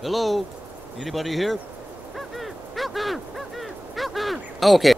Hello? Anybody here? Uh-uh, uh-uh, uh-uh, okay.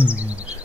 Hum.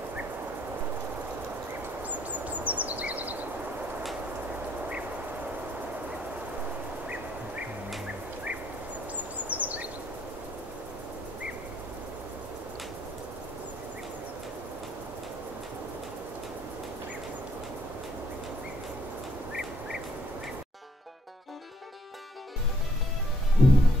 You